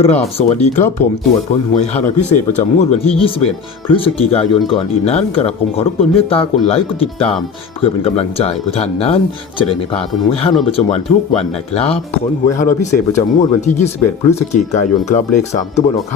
กราบสวัสดีครับผมตรวจผลหวยฮานอยพิเศษประจำงวดวันที่ 21 พฤศจิกายนก่อนอื่นนั้นกระผมขอรบกวนเมตตากดไลค์กดติดตาม เพื่อเป็นกำลังใจเพื่อท่านนั้น จะได้ไม่พลาดผลหวยฮานอยประจำวันทุกวันนะครับ ผลหวยฮานอยพิเศษประจำงวดวันที่ 21 พฤศจิกายนครับเลข 3 ตัวบนออก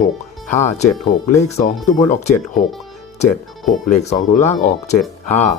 576 576 เลข 2 ตัวบนออก 76 76 เลข 2 ตัวล่างออก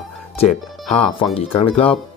75 75 ฟังอีกครั้งนะครับ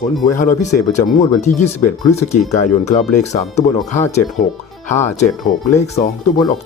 ผลหวยฮานอยพิเศษประจำงวดวันที่ 21 พฤศจิกายนครับเลข 3 ตัวบนออก 576 576 เลข 2 ตัวบนออก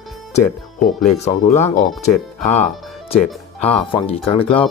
76 76 เลข 2 ตัวล่างออก 75 75 ฟังอีกครั้งนะครับ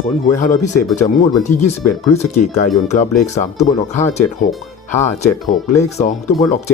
ผลหวยฮานอยพิเศษประจำงวดวันที่ 21 พฤศจิกายนครับเลข 3 ตัวบนออก 576 576 เลข 2 ตัวบนออก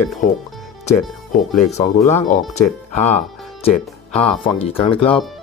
76 76 เลข 2 ตัวล่างออก 75 75 ฟังอีกครั้งนะครับ